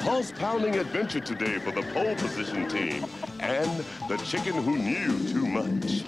pulse-pounding adventure today for the pole position team and the chicken who knew too much.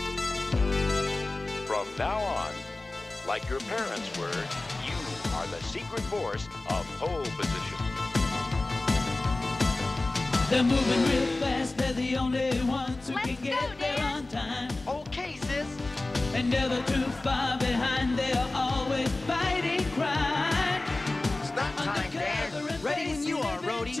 Ready when you are, Roadie.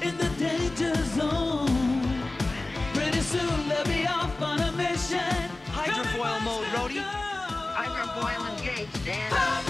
In the danger zone. Pretty soon they'll be off on a mission. Hydrofoil mode, Roadie. Hydrofoil engaged, Dan.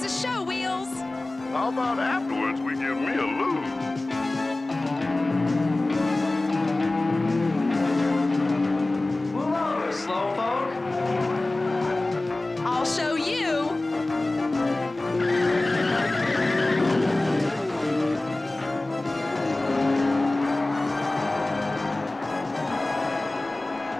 A show, Wheels! How about afterwards we give me a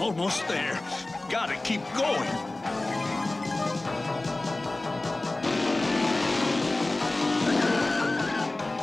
Almost there. Gotta keep going.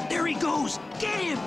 There he goes! Get him!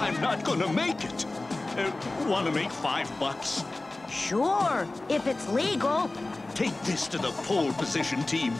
I'm not gonna make it. Uh, wanna make five bucks? Sure, if it's legal. Take this to the pole position team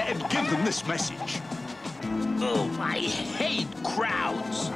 and give them this message. Oh, I hate crowds.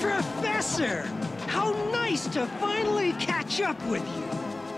Professor! How nice to finally catch up with you.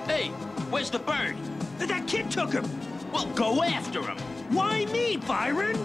Hey, where's the bird? That kid took him. Well, go after him. Why me, Byron?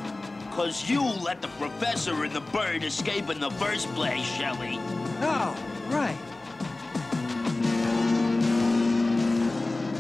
Cause you let the professor and the bird escape in the first place, Shelley. Oh, right.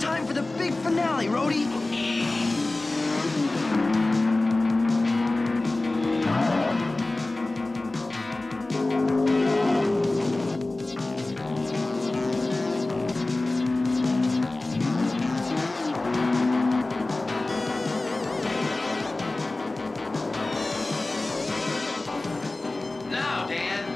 Time for the big finale, Roadie.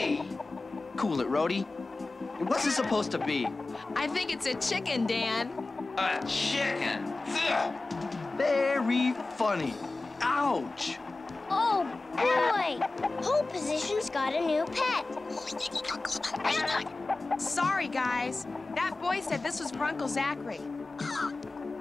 That on me. Cool it, Roadie. What's this supposed to be? I think it's a chicken, Dan. A chicken. Ugh. Very funny. Ouch. Oh, boy. Pole Position's got a new pet. Sorry, guys. That boy said this was for Uncle Zachary.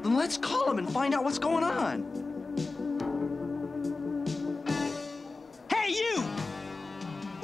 Then let's call him and find out what's going on.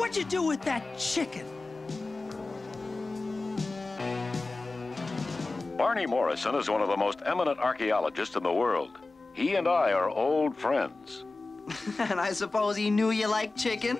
What'd you do with that chicken? Barney Morrison is one of the most eminent archaeologists in the world. He and I are old friends. and I suppose he knew you liked chicken?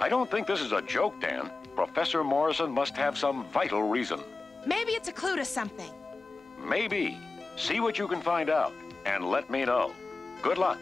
I don't think this is a joke, Dan. Professor Morrison must have some vital reason. Maybe it's a clue to something. Maybe. See what you can find out, and let me know. Good luck.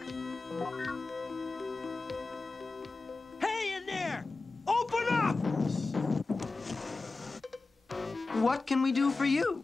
What can we do for you?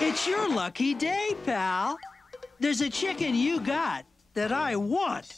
It's your lucky day, pal. There's a chicken you got that I want.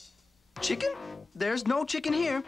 Chicken? There's no chicken here.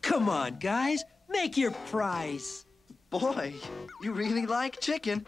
Come on, guys. Make your price. Boy, you really like chicken.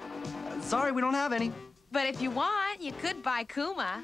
Sorry, we don't have any. But if you want, you could buy Kuma.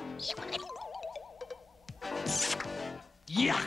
Yeah.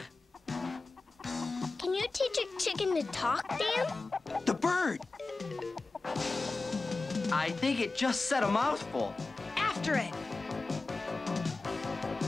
Can you teach a chicken to talk, Dan? I think it just said a mouthful. After it.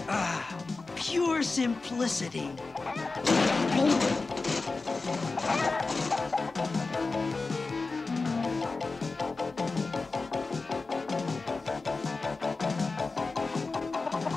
Ah, pure simplicity.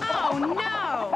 Oh, no!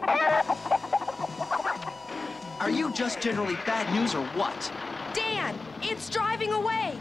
Are you just generally bad news or what? Dan, it's driving away.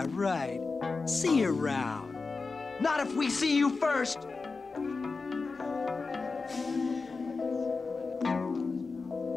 Yeah, right. See you around. Not if we see you first.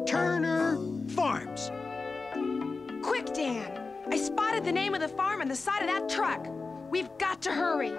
Turner Farms. Quick, Dan. I spotted the name of the farm on the side of that truck. We've got to hurry.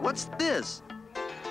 What's this?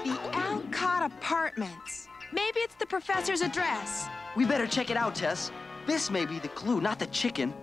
The Alcott Apartments. Maybe it's the professor's address. We better check it out, Tess. This may be the clue, not the chicken.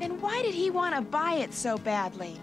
Then why did he want to buy it so badly?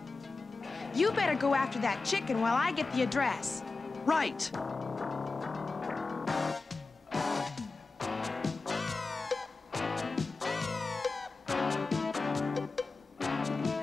You better go after that chicken while I get the address. Right.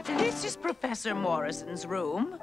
This is Professor Morrison's room.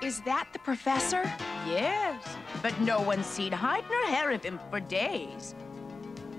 Is that the professor? Yes, but no one's seen hide nor hair of him for days.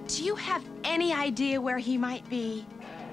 Do you have any idea where he might be?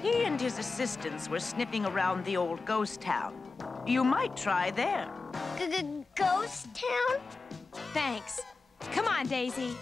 He and his assistants were sniffing around the old ghost town. You might try there. Ghost Town? Thanks. Come on, Daisy.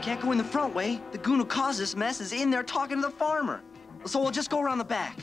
Can't go in the front way. The goon who caused this mess is in there talking to the farmer. So we'll just go around the back.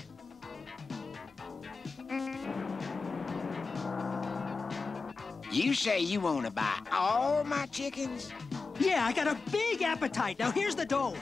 You say you want to buy all my chickens? Yeah, I got a big appetite. Now here's the dough.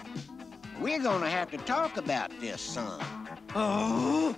We're gonna have to talk about this, son. Oh.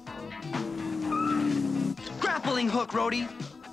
Grappling hook, Roadie.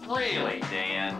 Really, Dan?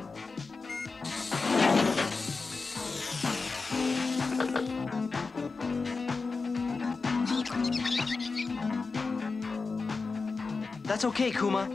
That's okay, Kuma.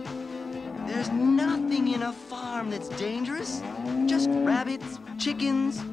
There's nothing in a farm that's dangerous. Just rabbits, chickens.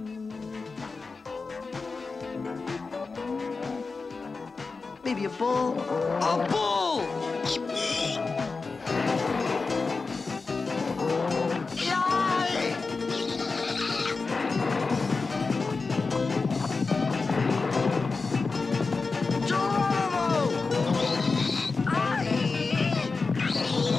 Maybe a bull. A bull!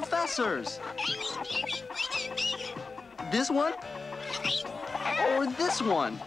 Professor's? This one? Or this one?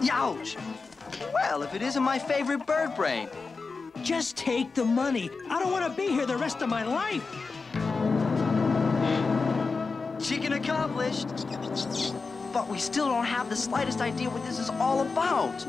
Youch! Well, if it isn't my favorite bird brain. Just take the money. I don't want to be here the rest of my life. Chicken accomplished. But we still don't have the slightest idea what this is all about.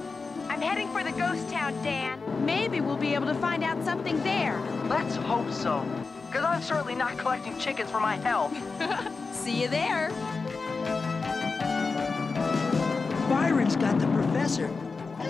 I'm heading for the ghost town, Dan. Maybe we'll be able to find out something there. Let's hope so. Because I'm certainly not collecting chickens for my health. See you there. Byron's got the professor.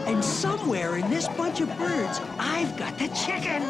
And somewhere in this bunch of birds, I've got the chicken.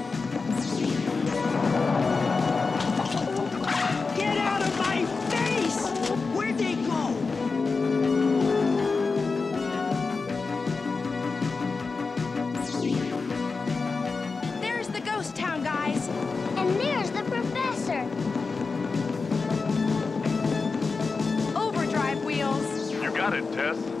Got it, Tess.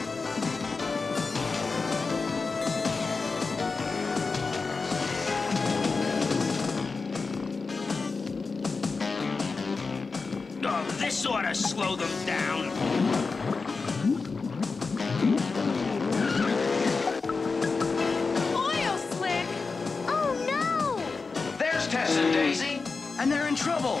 There's Tess and Daisy. And they're in trouble.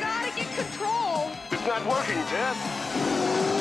Gotta get control. It's not working, Tess.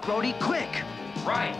Hook, Roadie, quick! Right.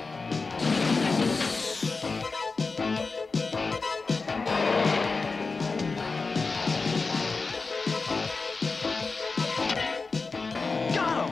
Got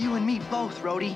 You and me both, Roadie.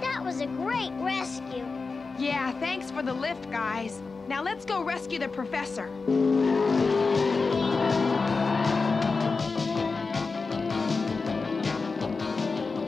That was a great rescue. Yeah, thanks for the lift, guys. Now let's go rescue the professor.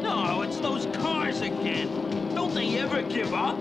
No, it's those cars again. Don't they ever give up?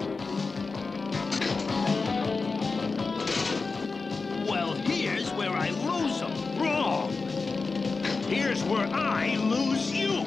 Here's where I lose you.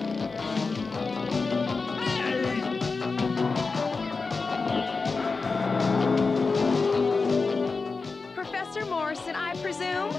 Professor Morrison, I presume?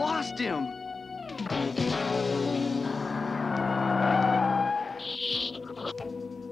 Lost him!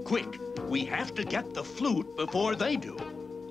Quick, we have to get the flute before they do.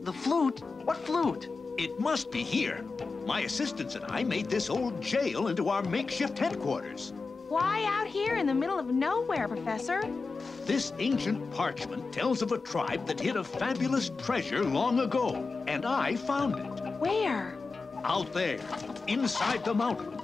The flute? What flute? It must be here. My assistants and I made this old jail into our makeshift headquarters. Why out here in the middle of nowhere, Professor? This ancient parchment tells of a tribe that hid a fabulous treasure long ago, and I found it. Where? Out there, inside the mountain.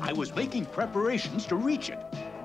I was making preparations to reach it,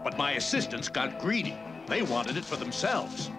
but my assistants got greedy. They wanted it for themselves.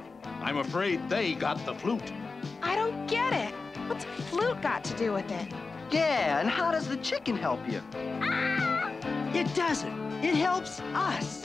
I'm afraid they got the flute. I don't get it. What's a flute got to do with it? Yeah, and how does the chicken help you? Ah! It doesn't. It helps us.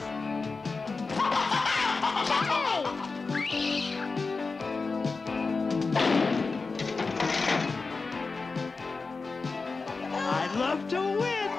I'd love to win.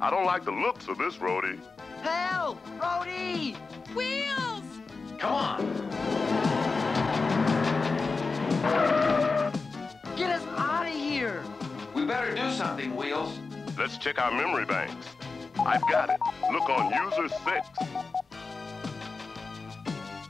I don't like the looks of this, Roadie. Help! Roadie! Wheels! Come on. Get us out of here! We better do something, Wheels. Let's check our memory banks. I've got it. Look on user six.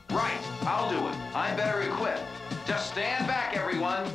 Right, I'll do it. I'm better equipped. Just stand back, everyone.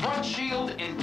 Front shield engaged.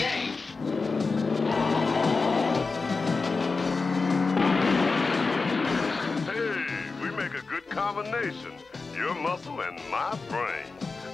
Good combination. Your muscle and my brain.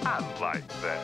I like that.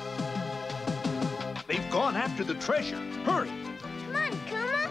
They've gone after the treasure. Hurry! Come on, Kuma.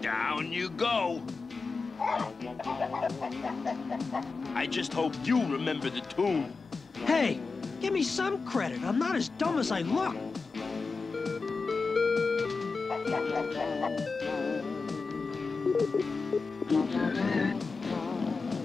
Down you go. I just hope you remember the tune. Hey, give me some credit. I'm not as dumb as I look.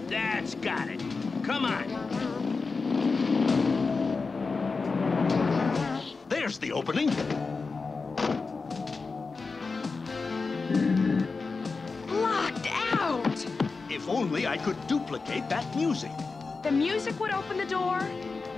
That's got it. Come on. There's the opening. Locked out! If only I could duplicate that music. The music would open the door?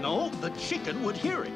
No, the chicken would hear it.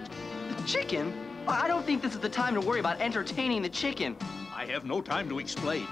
The chicken? I don't think this is the time to worry about entertaining the chicken. I have no time to explain.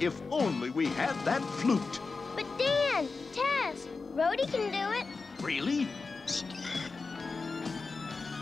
If only we had that flute. But Dan, Tess, Roadie can do it. Really?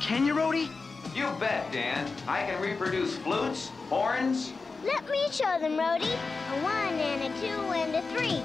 Can you, Roadie? You bet, Dan. I can reproduce flutes, horns. Let me show them, Roadie. A one and a two and a three.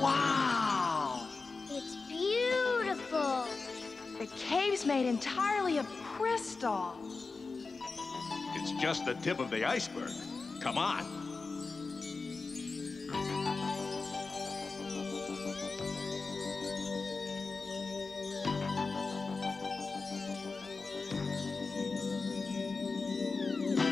Wow! It's beautiful. The cave's made entirely of crystal. It's just the tip of the iceberg. Come on.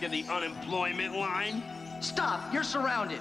Back to the unemployment line? Stop! You're surrounded.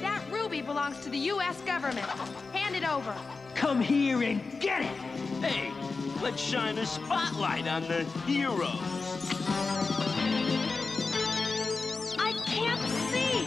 That ruby belongs to the U.S. government. Hand it over. Come here and get it. Hey, let's shine a spotlight on the heroes. I can't see.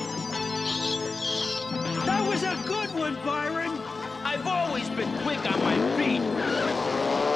That was a good one, Byron. I've always been quick on my feet.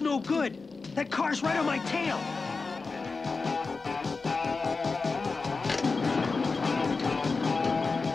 almost no good. That car's right on my tail.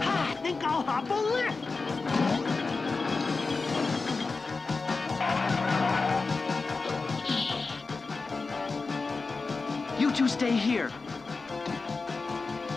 Ha! I think I'll hop a lift. You two stay here.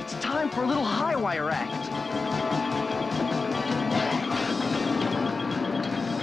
It's time for a little high wire act.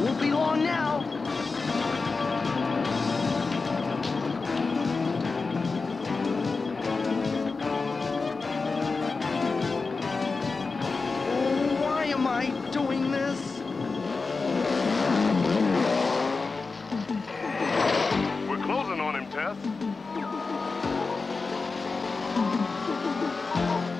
Won't be long now.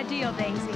A deal, Daisy.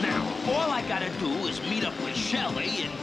Now, all I gotta do is meet up with Shelly and...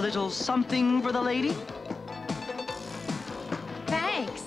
A little something for the lady? Thanks.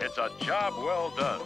It's a job well done.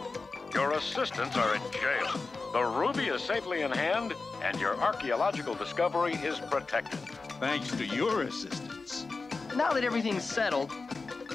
Your assistants are in jail. The ruby is safely in hand, and your archaeological discovery is protected. Thanks to your assistance. Now that everything's settled,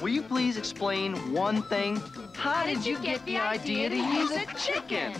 will you please explain one thing? How did you get the idea to use a chicken?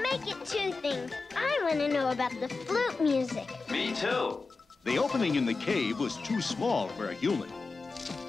Make it two things. I want to know about the flute music. Me too. The opening in the cave was too small for a human.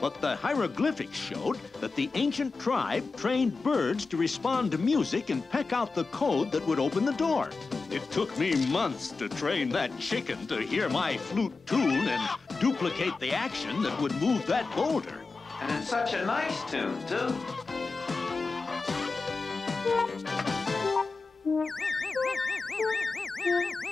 But the hieroglyphics showed that the ancient tribe trained birds to respond to music and peck out the code that would open the door. It took me months to train that chicken to hear my flute tune and duplicate the action that would move that boulder. And it's such a nice tune, too.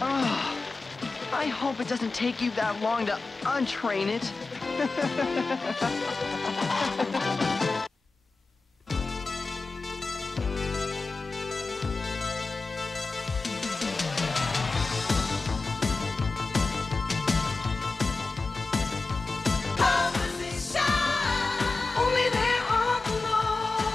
Ah, I hope it doesn't take you that long to untrain it.